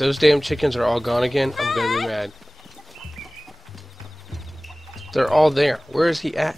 Those damn chickens are all gone again, I'm gonna be mad. They're all there. Where is he at?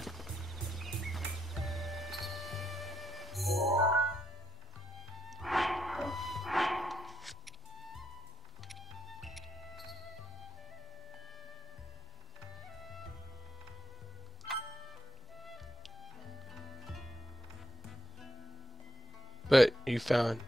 But you found.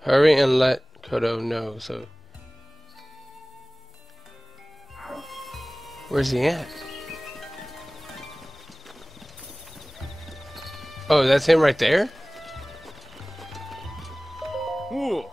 Hurry and let Kodo no, So, where's he at? Oh, that's him right there. Ooh.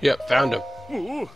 Yep, found him. Ooh.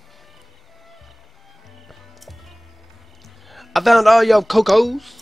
I found all your cocos.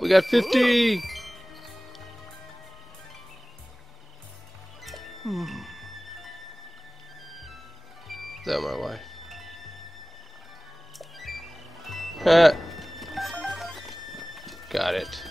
We got 50. Is that my wife? Ah. Got it.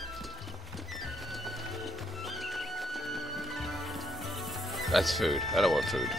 That's food. I don't want food.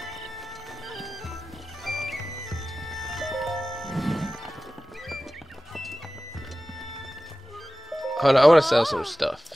Hold on, I want to sell some stuff.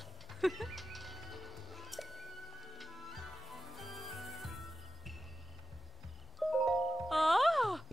Ah.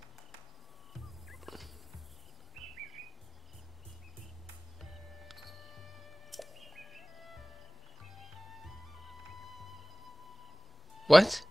What?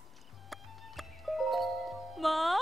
Ma.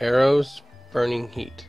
Arrows, burning heat.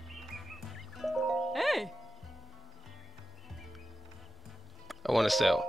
I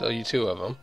Sell you two of them.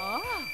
Ah.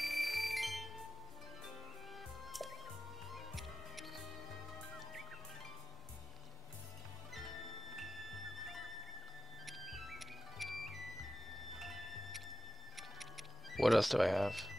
What else do I have?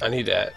I need that.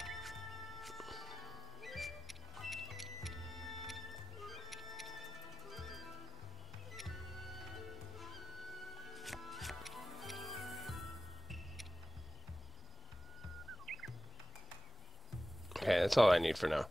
Okay, that's all I need for now.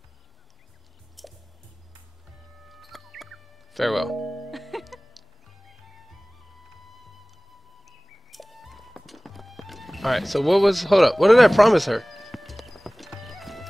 Farewell. Alright, so what was... Hold up. What did I promise her?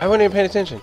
I wasn't even paying attention.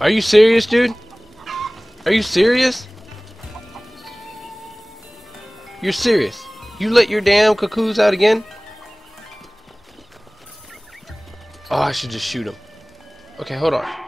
Are you serious, dude? Are you serious? You're serious? You let your damn cuckoos out again? Oh, I should just shoot him. Okay, hold on.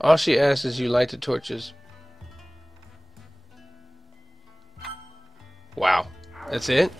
All she asks is you light the torches. Wow. That's it?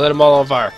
lit them all on fire.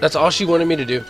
That's all she wanted me to do.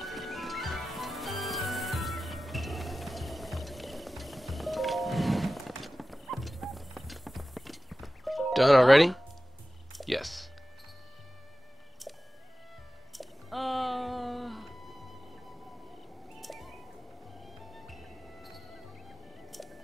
Done already? Yes. Uh.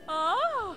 Uh.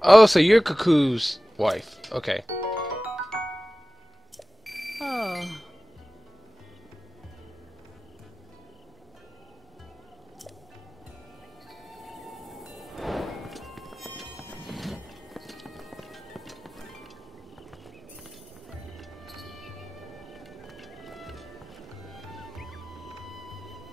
Oh, so you're Cuckoo's wife. Okay.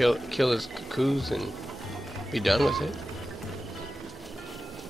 Kill kill his cuckoos and be done with it.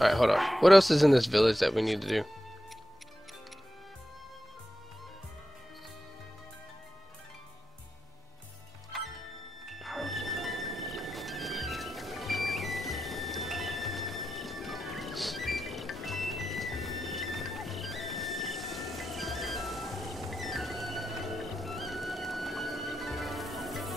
Alright, hold on. What else is in this village that we need to do?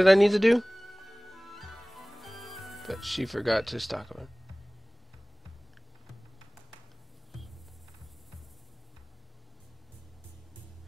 Did I need to do? But she forgot to stock them.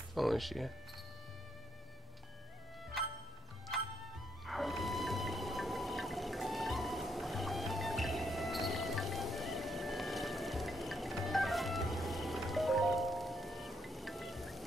If only oh, she.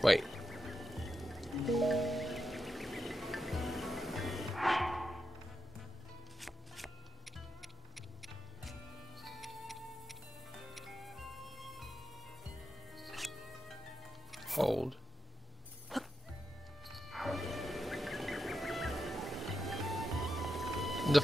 Wait.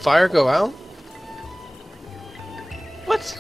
Fire go out? What?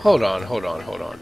Hold on, hold on, hold on.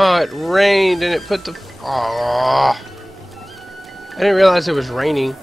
Oh, it rained and it put the. Oh. I didn't realize it was raining.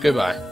Goodbye.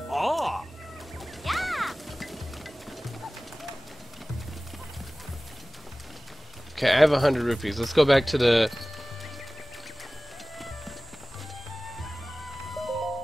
Okay, I have a hundred rupees. Let's go back to the.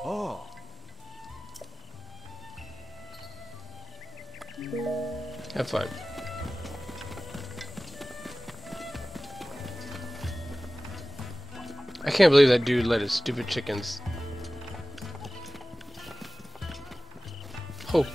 oh, Have fun. I can't believe that dude let his stupid chickens. Oh.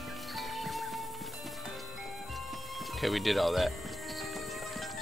Okay, we did all that.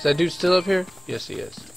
Is that dude still up here? Yes, he is.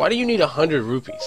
Why do you need a hundred rupees?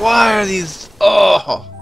Why are these? Oh.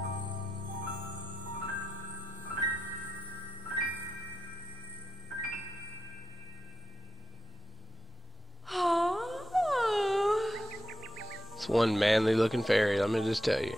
It's one manly looking fairy, let me just tell you.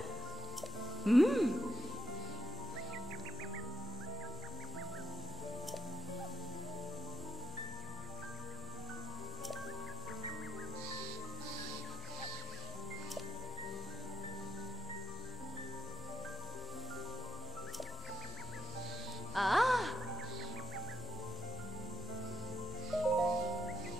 Hmm.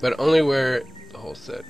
But only where the whole set.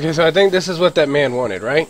Okay, so I think this is what that man wanted, right?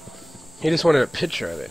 He just wanted a picture of it.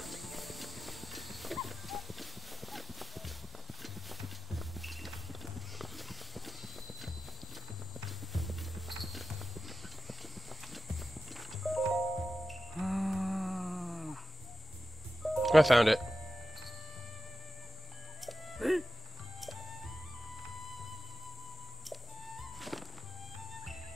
I found it.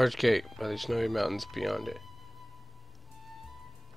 Large gate by the snowy mountains beyond it.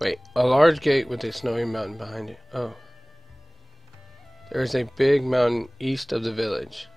Wait, a large gate with a snowy mountain behind it. Oh. There is a big mountain east of the village.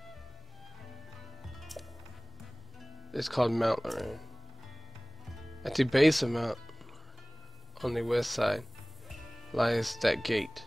It's called Mount Lanayru. At the base of Mount, on the west side, lies that gate.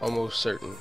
Almost certain.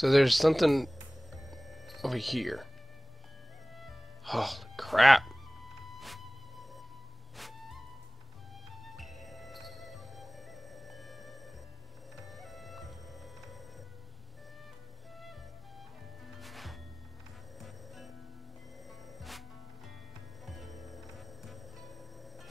So there's something over here. Holy crap.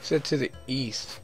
Said to the east.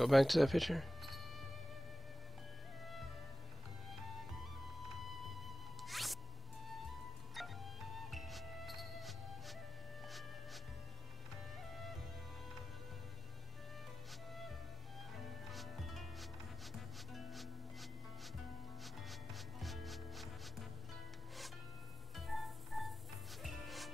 Go back to that picture.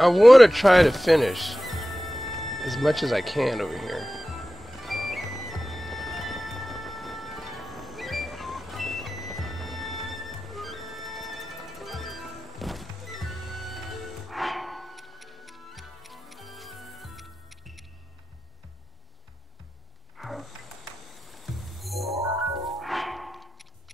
I want to try to finish as much as I can over here.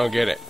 Don't get it.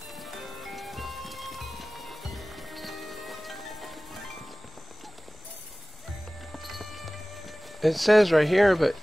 It says right here, but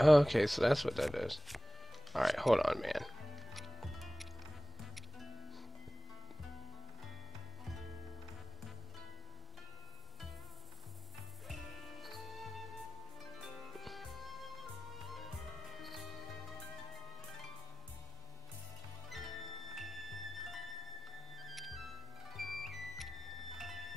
Oh, okay, so that's what that is. Alright, hold on, man.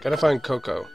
Gotta find Coco.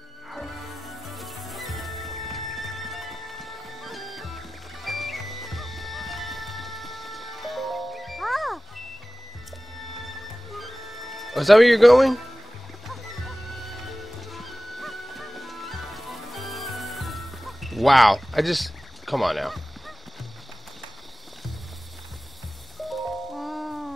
Oh, is that where you're going? Wow, I just... Come on now.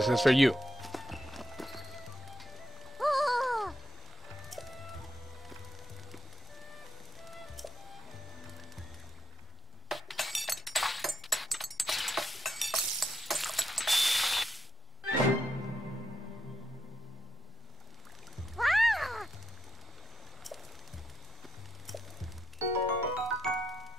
This is for you.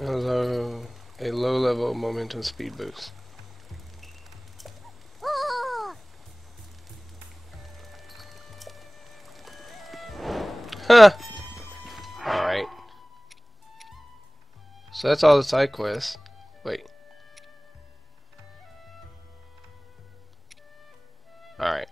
A, a low-level momentum speed boost. So that's all the side quests. Wait. Alright.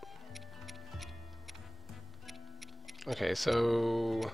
Okay, so...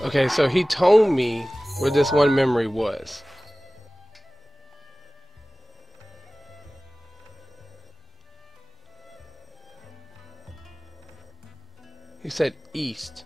Okay, so he told me where this one memory was. He said east.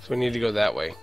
So we need to go that way.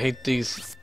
Hate these.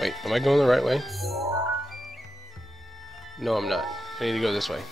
Wait, am I going the right way? No, I'm not. I need to go this way.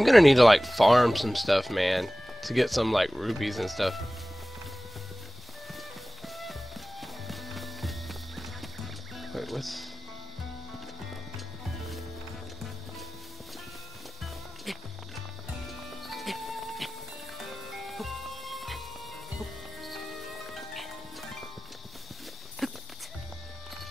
I'm gonna need to like farm some stuff, man, to get some like rubies and stuff.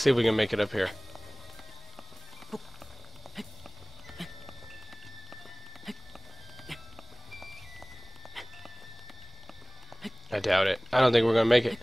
Let's see if we can make it up here. I doubt it. I don't think we're gonna make it.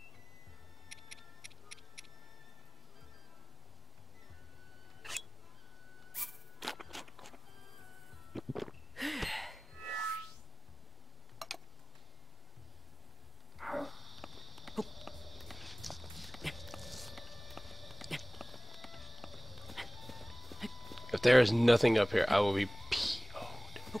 If there is nothing up here, I will be PO'd.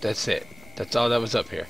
That's it. That's all that was up here.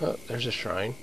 Oh, there's a shrine.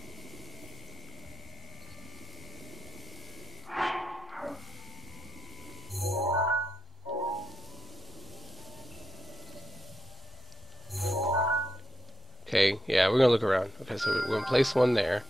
Yeah, we're gonna look around. Okay, so we're gonna place one there.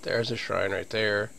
There's a shrine right there.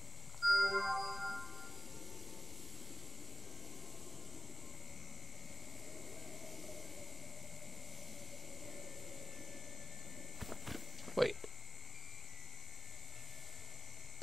Wait.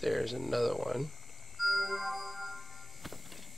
There's another one.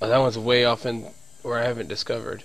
Oh, that one's way off in where I haven't discovered.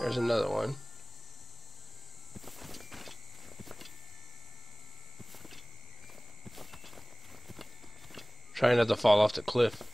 There's another one. Trying not to fall off the cliff.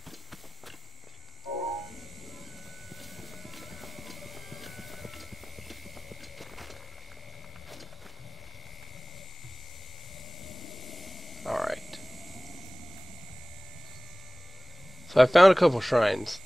So I found a couple shrines.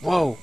Whoa!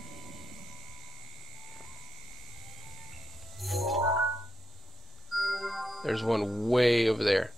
There's one way over there.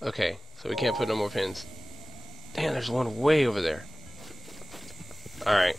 Okay, so we can't put no more pins. Damn, there's one way over there. Alright.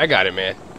I got it, man.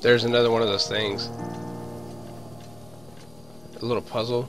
There's another one of those things. A little puzzle.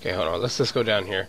Okay, hold on. Let's just go down here.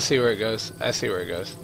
See where it goes. I see where it goes.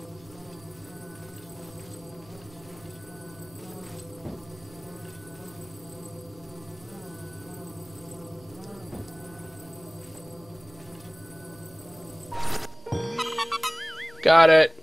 Got it.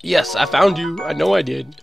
Yes, I found you. I know I did.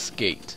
West Gate.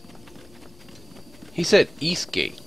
He said East Gate.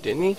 Didn't he?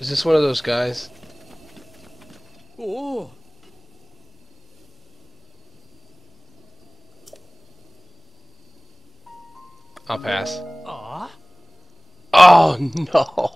Is this one of those guys? Oh, I'll pass. ah, Oh no!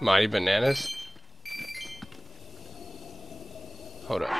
Mighty bananas. Hold up.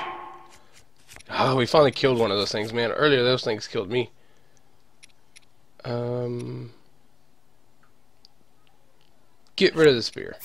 Oh, we finally killed one of those things, man. Earlier, those things killed me. Um, get rid of the spear.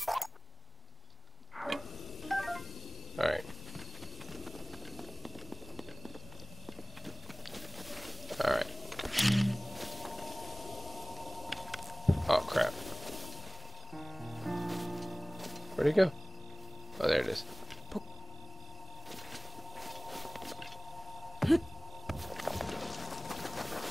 Where'd it go?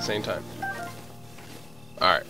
The same time. Alright.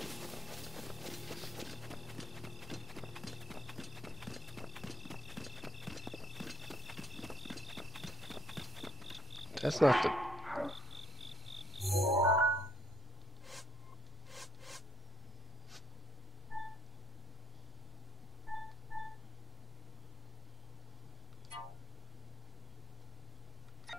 That's not the...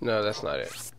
No, that's not it.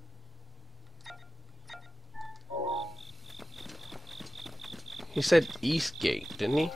He said Eastgate, didn't he?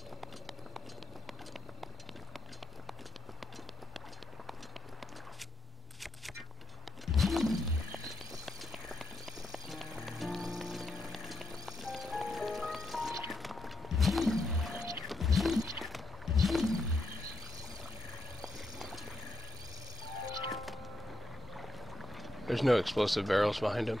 Explosive barrels behind him.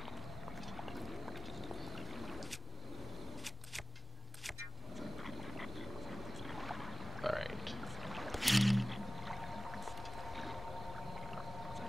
Alright.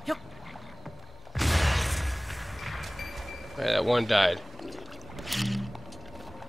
Yup. Alright, that one died.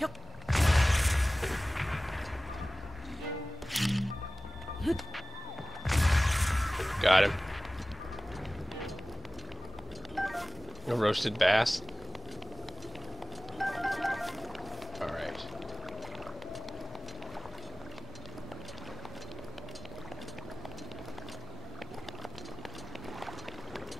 Yup. Got him. A roasted bass. Alright.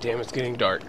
Damn, it's getting dark.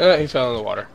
Uh, he fell in the water.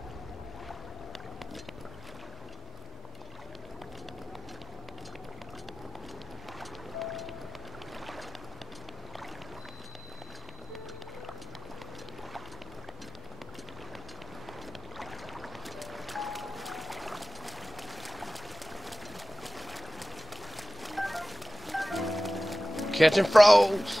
Catching frogs.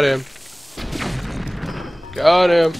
Got him. Got him.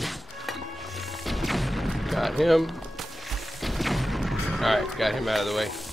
Got him. Alright, got him out of the way.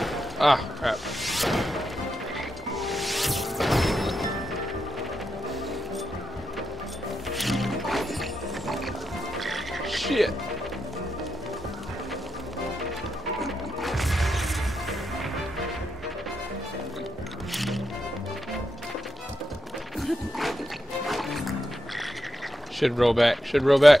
Should roll back. Should roll back.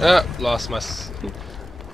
Ah, lost my...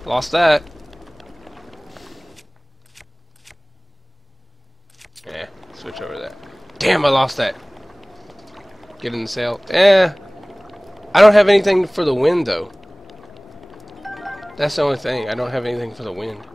Lost that. Yeah, switch over that. Damn, I lost that. Get in the sail. Eh. I don't have anything for the wind, though. That's the only thing. I don't have anything for the wind.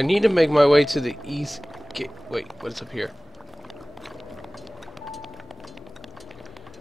I need to make my way to the east gate. Wait, what's up here?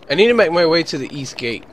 I need to make my way to the east gate.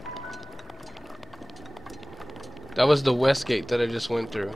That was the west gate that I just went through.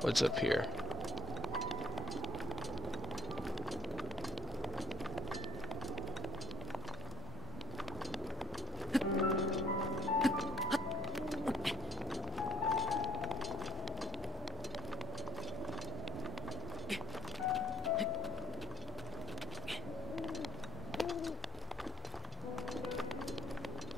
What's up here?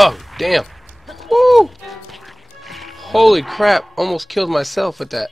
Oh, damn. Woo! Holy crap, almost killed myself with that.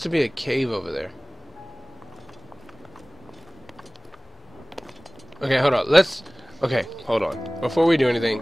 Looks to be a cave over there. Okay, hold on. Let's... Okay, hold on. Before we do anything...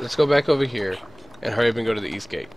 Let's go back over here and hurry up and go to the east gate.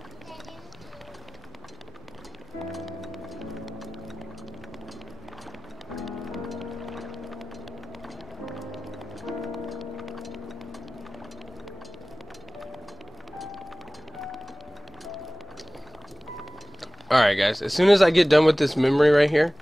Alright guys, as soon as I get done with this memory right here,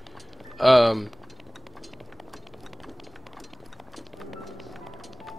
um,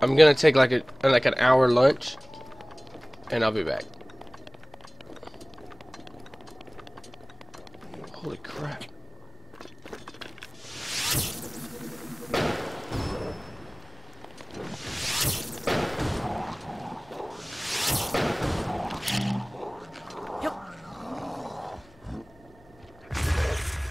I'm gonna take like a like an hour lunch, and I'll be back. Holy crap!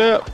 Snap!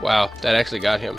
Wow, that actually got him.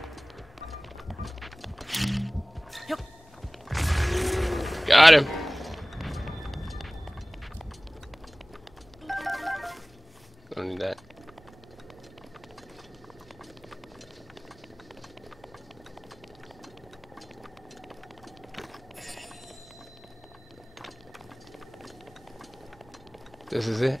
This is it.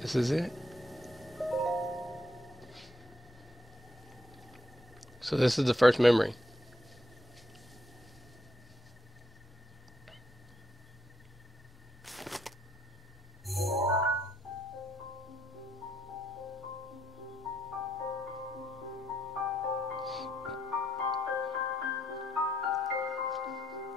This is it. So this is the first memory.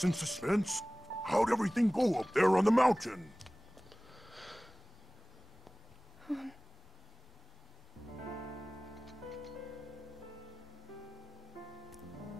Us in suspense. How'd everything go up there on the mountain? Um.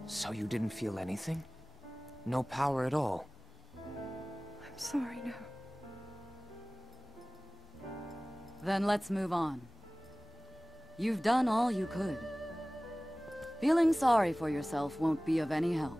So you didn't feel anything? No power at all? I'm sorry, no. Then let's move on. You've done all you could. Feeling sorry for yourself won't be of any help.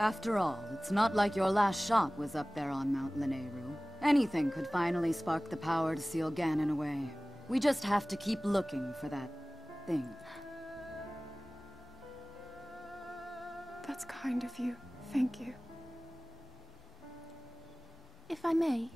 After all, it's not like your last shot was up there on Mount Lanayru. Anything could finally spark the power to seal Ganon away. We just have to keep looking for that thing. That's kind of you. Thank you. If I may.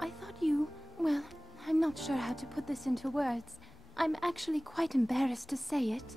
I thought you... Well, I'm not sure how to put this into words. I'm actually quite embarrassed to say it.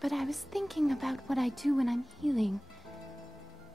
But I was thinking about what I do when I'm healing.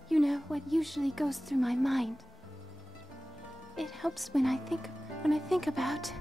You know, what usually goes through my mind. It helps when I think... when I think about...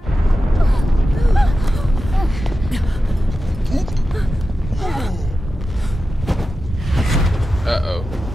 Uh-oh.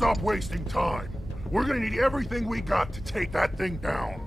Stop wasting time. We're gonna need everything we got to take that thing down.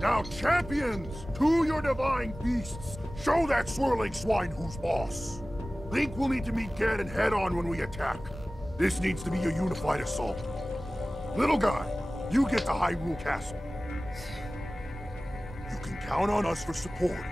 Now, champions, to your divine beasts, show that swirling swine who's boss. Link will need to meet Ganon head-on when we attack. This needs to be a unified assault. Little guy, you get to Hyrule Castle. You can count on us for support,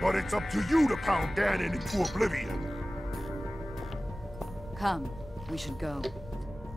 but it's up to you to pound Ganon into oblivion. Come, we should go.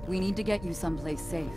We need to get you someplace safe.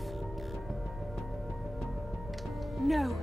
No.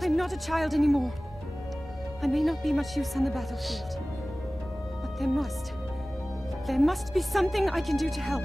I'm not a child anymore. I may not be much use on the battlefield. But there must... There must be something I can do to help.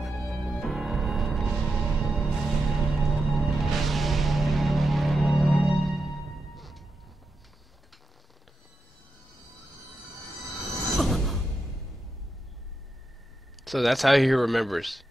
So that's how he remembers.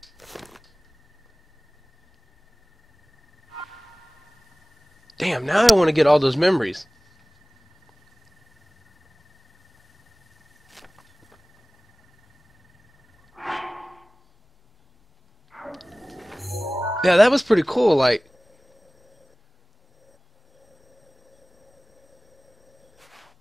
Damn, now I want to get all those memories. Yeah, that was pretty cool. Like,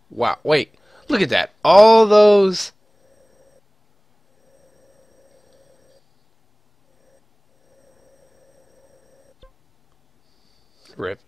wow, wait, look at that. All those. Rip.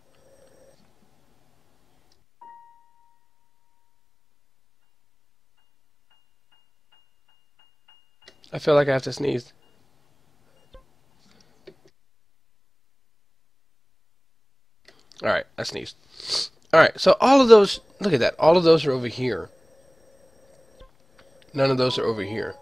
I feel like I have to sneeze. Alright, I sneezed. Alright, so all of those, look at that. All of those are over here. None of those are over here.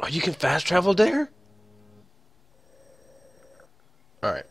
Oh, you can fast travel there? Alright.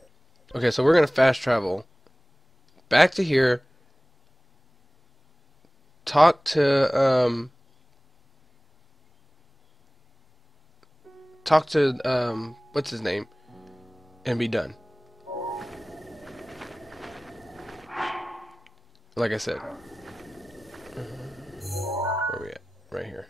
Okay, so we're going to fast travel back to here talk to um talk to um what's his name and be done. Like I said. Where we at? Right here.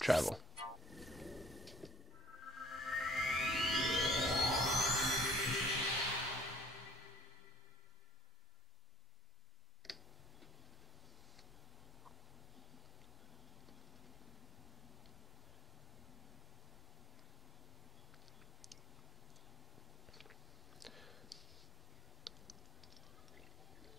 Travel.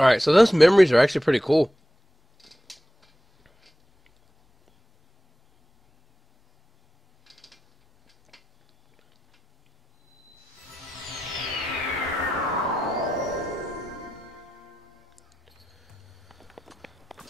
Alright, so those memories are actually pretty cool.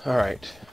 Alright. Now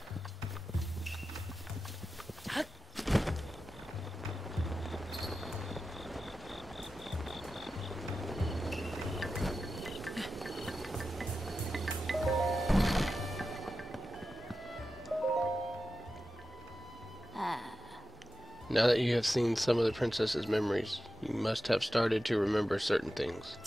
have seen some of the princess's memories, you must have started to remember certain things.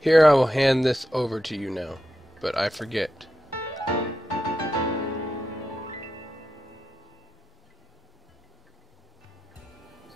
Here I will hand this over to you now, but I forget.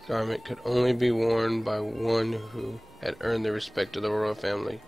Garment could only be worn by one who had earned the respect of the royal family.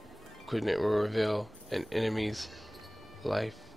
Couldn't it reveal an enemy's life?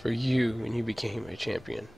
For you when you became a champion.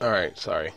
Alright, sorry.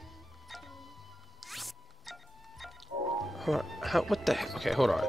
Hold on. How, what the heck? Okay, hold on.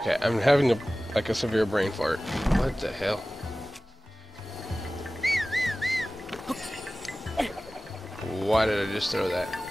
Okay, I'm having a like a severe brain fart. What the hell? Why did I just throw that?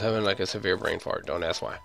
Having like a severe brain fart. Don't ask why.